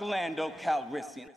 Lando Calrissian.